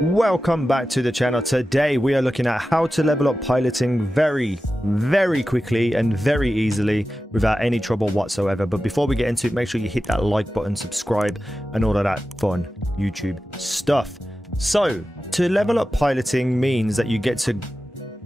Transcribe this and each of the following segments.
Welcome back to the channel. Today we are looking at how to level up piloting very, very quickly and very easily without any trouble whatsoever. But before we get into it, make sure you hit that like button, subscribe, and all of that fun YouTube stuff. So, to level up piloting means that you get to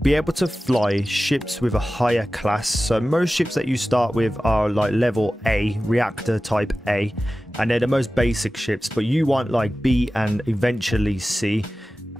be able to fly ships with a higher class. So most ships that you start with are like level A, reactor type A, and they're the most basic ships, but you want like B and eventually C.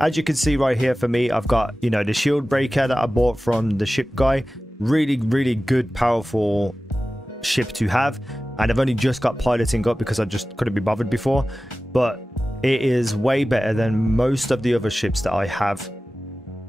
As you can see right here for me, I've got, you know, the shield breaker that I bought from the ship guy. Really, really good, powerful ship to have. And I've only just got piloting up because I just couldn't be bothered before. But it is way better than most of the other ships that I have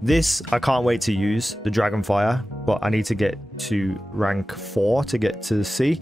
this, I can't wait to use, the Dragonfire, but I need to get to rank 4 to get to C.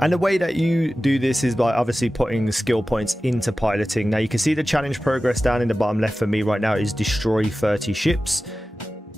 And the way that you do this is by obviously putting skill points into piloting. Now you can see the challenge progress down in the bottom left for me right now is destroy 30 ships.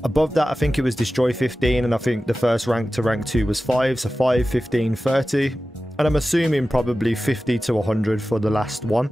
Above that, I think it was destroy 15, and I think the first rank to rank 2 was 5, so 5, 15, 30. And I'm assuming probably 50 to 100 for the last one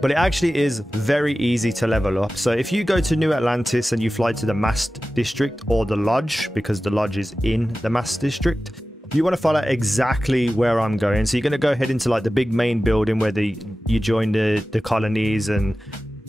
but it actually is very easy to level up. So if you go to New Atlantis and you fly to the Mast District or the Lodge, because the Lodge is in the Mast District, you want to follow exactly where I'm going. So you're going to go head into like the big main building where the you join the, the colonies and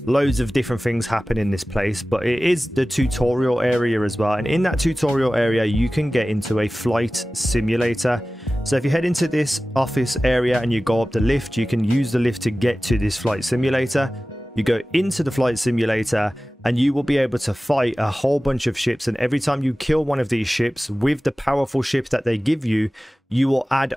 loads of different things happen in this place but it is the tutorial area as well and in that tutorial area you can get into a flight simulator so if you head into this office area and you go up the lift, you can use the lift to get to this flight simulator. You go into the flight simulator and you will be able to fight a whole bunch of ships. And every time you kill one of these ships with the powerful ships that they give you, you will add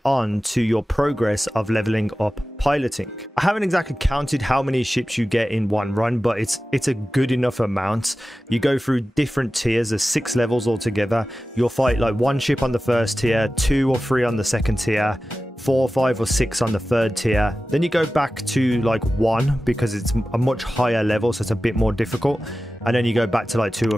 on to your progress of leveling up piloting. I haven't exactly counted how many ships you get in one run, but it's it's a good enough amount. You go through different tiers, there's six levels altogether. You'll fight like one ship on the first tier, two or three on the second tier, four, five, or six on the third tier. Then you go back to like one because it's a much higher level, so it's a bit more difficult. And then you go back to like two or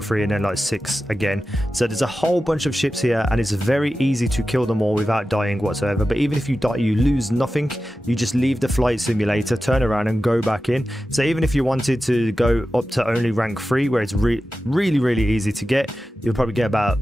three and then like six again. So there's a whole bunch of ships here and it's very easy to kill them all without dying whatsoever. But even if you die, you lose nothing. You just leave the flight simulator, turn around and go back in. So even if you wanted to go up to only rank three, where it's re really, really easy to get, you'll probably get about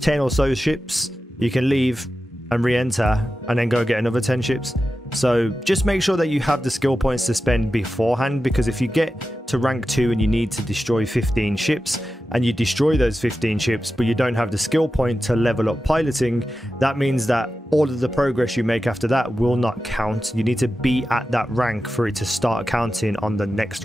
10 or so ships. You can leave and re-enter and then go get another 10 ships. So just make sure that you have the skill points to spend beforehand because if you get to rank 2 and you need to destroy 15 ships and you destroy those 15 ships but you don't have the skill point to level up piloting, that means that all of the progress you make after that will not count. You need to be at that rank for it to start counting on the next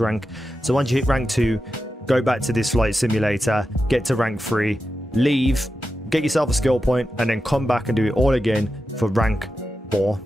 rank. So once you hit rank 2, go back to this flight simulator, get to rank 3, leave, get yourself a skill point, and then come back and do it all again for rank 4.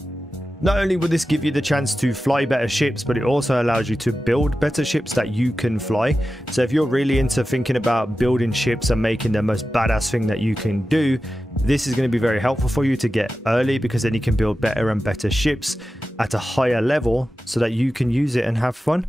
Not only will this give you the chance to fly better ships, but it also allows you to build better ships that you can fly. So if you're really into thinking about building ships and making the most badass thing that you can do, this is going to be very helpful for you to get early because then you can build better and better ships at a higher level so that you can use it and have fun.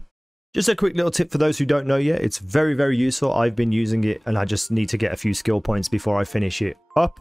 Just a quick little tip for those who don't know yet. It's very, very useful. I've been using it and I just need to get a few skill points before I finish it up.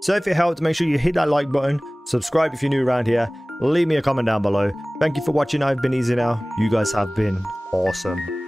So if it helped, make sure you hit that like button, subscribe if you're new around here, leave me a comment down below. Thank you for watching. I've been Easy now. You guys have been awesome.